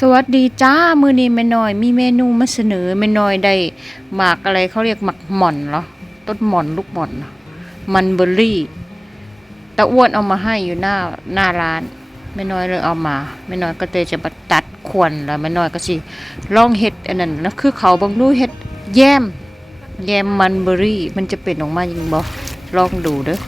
สวัสดีจ้า มือนี้แม่น้อย มีเมนูมาเสนอแม่น้อยได้หมากอะไรเขาเรียกหมักหม่อนเหรอต้นหม่อนลูกหม่อนมันเบอร์รี่ตาอ้วนเอามาให้อยู่หน้าหน้าร้านแม่น้อยเลยเอามาแม่น้อยก็เลยจะมาตัดขวนแล้วแม่น้อยก็สิลองเฮ็ดอันนั้นแล้วคือเขาบางรู้เฮ็ดแยมแยมมันเบอร์รี่ มันจะเป็นออกมาจริงบ่ลองดูเด้อ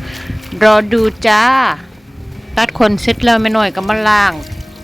รอดูจ้า ตัดขนเสร็จแล้วแม่น้อยก็มาล้าง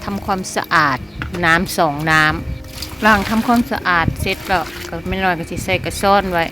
ทำความสะอาด น้ำสองน้ำล้างทำความสะอาดเสร็จแล้วก็แม่น้อยก็สิใส่กระซ่อนไว้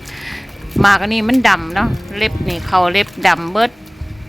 หมากอันนี้มันดำเนาะเล็บนี่เขาเล็บดำเบิด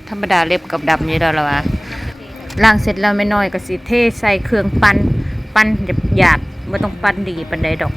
ธรรมดาเล็บกับดำนี่แล้วล่ะวะล้างเสร็จแล้วแม่น้อยก็สิเทใส่เครื่องปั้นปั้นหยาบๆไม่ต้องปั้นดีปานใดดอก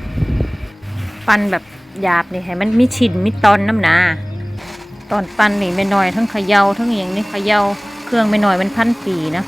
ปั้นแบบหยาบนี่ให้มันมีชิ้นมีตอนน้ำหนาตอนปั้นนี่ไม่น้อยทั้งขยาทั้งอย่างนี้ขยาเครื่องไม่น้อยมันพันปีนะ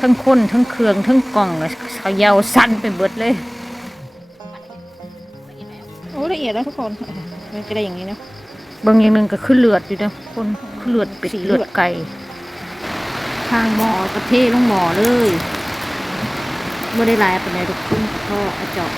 ทั้งข้นทั้งเครื่องทั้งกล่องอะเขยาสั้นไปเบิดเลยโอ้ละเอียดแล้วทุกคนมันจะได้อย่างนี้นะบางอย่างหนึ่งก็ขึ้นเลือดอยู่นะคนขึ้นเลือดเป็ดเลือดไก่ข้างหม้อก็เทลงหม้อเลยไม่ได้หลายปานใดทุกคนก็เอาเจาะ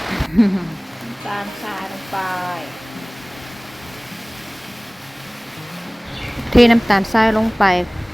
ตามทรายลงไปเทน้ำตาลทรายลงไป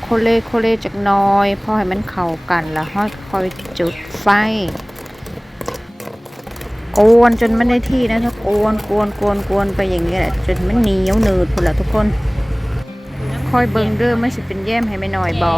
โคเลโคเลจากน้อยพอให้มันเข้ากันแล้วค่อยค่อยจุดไฟกวนจนมันได้ที่นะทุกกวนกวนกวนกวนไปอย่างนี้แหละจนมันเหนียวหนืดพุ่นละทุกคนค่อยเบิ่งเด้อไม่สิเป็นแย้มให้ไม่น้อยบอ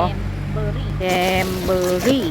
แยมเบอร์รี่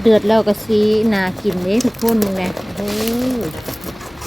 เดือดแล้วก็ซีนากินเด้ทุกคนมึงไงโอ้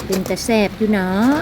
เป็นแต่แสบอยู่เนาะ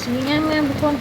สีงามๆทุกคน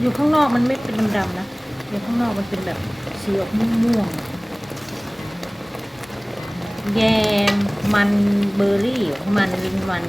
อยู่ข้างนอกมันไม่เป็นดำๆนะอยู่ข้างนอกมันเป็นแบบสีออกม่วงๆแยมมันเบอร์รี่ มันลินมัน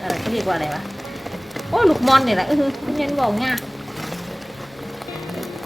อะไรเขาเรียกว่าอะไรวะโอ้ลูกมอนเนี่ยแหละเออคุณยันบอกง่าย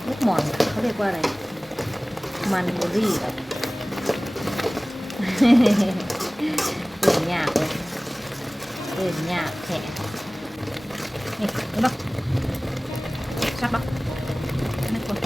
ลูกมอนเขาเรียกว่าอะไร มันเบอร์รี่เหรอเปลี่ยนยากเลยเปลี่ยนยากแท้นี่เห็นปะ ชัดปะไม่ควร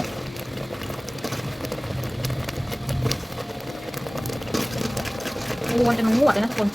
โอ้มันจะมันงวดเลยนะทุกคน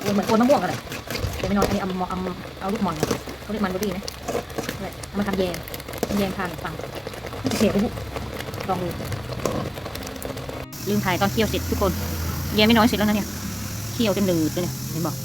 เหมือนคนมะม่วงกันเลยเดี๋ยวไม่นอนอันนี้เอาเอาเอาลูกหมอนเนี่ยเขาเรียกมันบอร์รี่นะนั่นแหละเอามาทำแยมแยมทานฟังเสียไปบุลองดูลืมถ่ายตอนเคี่ยวเสร็จทุกคนแยมไม่น้อยเสร็จแล้วนะเนี่ยเคี่ยวจนหนืดเลยเนี่ยเห็นบอก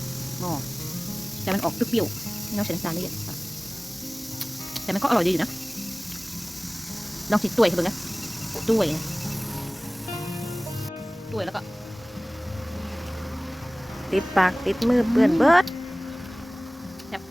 งอแต่มันออกเปรี้ยวๆไม่น้อยใส่น้ำตาลละเอียดแต่มันก็อร่อยดีอยู่นะ ลองสิตุ้ยให้เบิ่งนะตุ้ยตุ้ยแล้วก็ ติดปากติดมือเปื้อนเบิดแบบ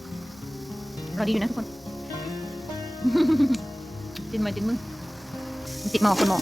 เราดีอยู่นะทุกคนติดมือติดมือมันติดหมอคนหมอ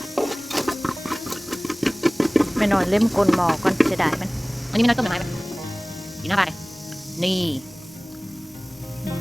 ไม่นอนเล่มกลนหมอก่อนจะได้มันอันนี้ไม่น่าต้มหน่อไม้แบบดีหน้าบาดเลยนี่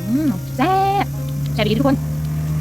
อืมแซ่บแซ่บดีทุกคน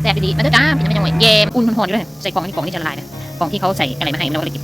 แซ่บดีมาเด้อจ้าเป็นยังไงเยมอุ่นหอนๆอยู่เลยใส่กล่องนี่กล่องนี่จะละลายนะกล่องที่เขาใส่อะไรมาให้เราก็เลยกิน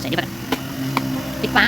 ใส่ดีป่ะปิดฟ้า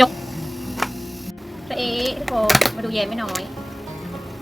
จกเอ๊ทุกคนมาดูแยมไม่น้อย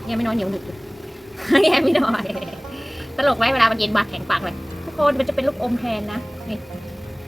แยมไม่น้อยเหนียวหนึบอยู่แยมไม่น้อยตลกไหมเวลามันเย็นบาดแข็งปากเลยทุกคนมันจะเป็นลูกอมแทนนะนี่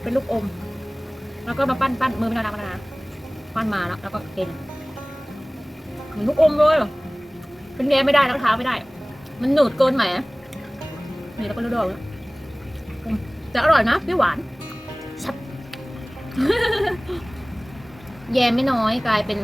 เป็นลูกอม แล้วก็มาปั้นปั้นมือไม่นานานะปั้นมาแล้วแล้วก็เกนเหมือนลูกอมเลยเป็นแยมไม่ได้แล้วเท้าไม่ได้ มันหนืดเกินไหมนี่แล้วก็รู้ดอกแล้วแต่อร่อยนะเปรี้ยวหวานชับแยมไม่น้อยกลายเป็น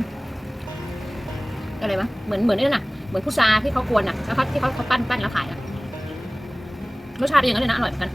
อะไรวะเหมือนเหมือนนี่น่ะเหมือนพุทราที่เขากวนอะแล้วเขาที่เขาเขาปั้นปั้นแล้วขายอะรสชาติเป็นอย่างนั้นเลยนะอร่อยเหมือนกัน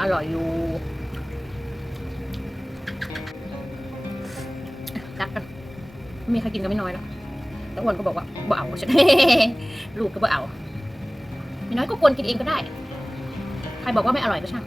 อร่อยอยู่กัดกันมีใครกินก็ไม่น้อยแล้วแล้วอ้วนก็บอกว่า บ่เอาฉัน ลูกก็บ่เอาไม่น้อยก็ควรกินเองก็ได้ ใครบอกว่าไม่อร่อยก็ช่าง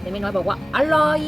แต่ไม่น้อยบอกว่า อร่อย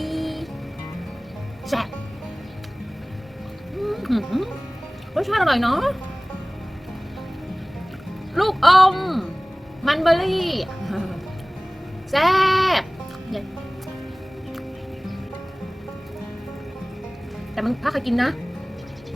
แซ่บรสชาติอร่อยเนาะลูกอม มันเบอร์รี่แซ่บเนี่ยแต่มันถ้าใครกินนะ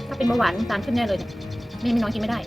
ถ้าเป็นเบาหวานตาลขึ้นแน่เลยเนี่ย แม่ไม่น้อยกินไม่ได้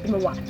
เป็นเบาหวาน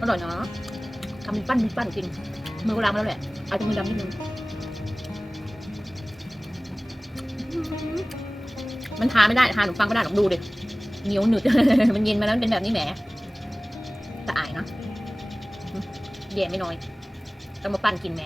อร่อยเนาะทำเป็นปั้นเป็นปั้นกินมือก็ล้างมาแล้วแหละอาจมูกดำนิดนึงมันทาไม่ได้ทาขนมปังไม่ได้หรอกดูดิเหนียวหนึดมันเย็นมาแล้วเป็นแบบนี้แหมสะอายเนาะอืมแย่ไม่น้อยต้องมาปั่นกินแหม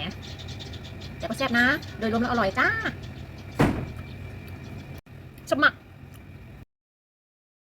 แต่ก็แซ่บนะ โดยรวมแล้วอร่อยจ้าสมัคร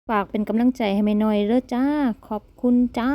ฝากเป็นกำลังใจให้แม่น้อยเด้อจ้า ขอบคุณจ้า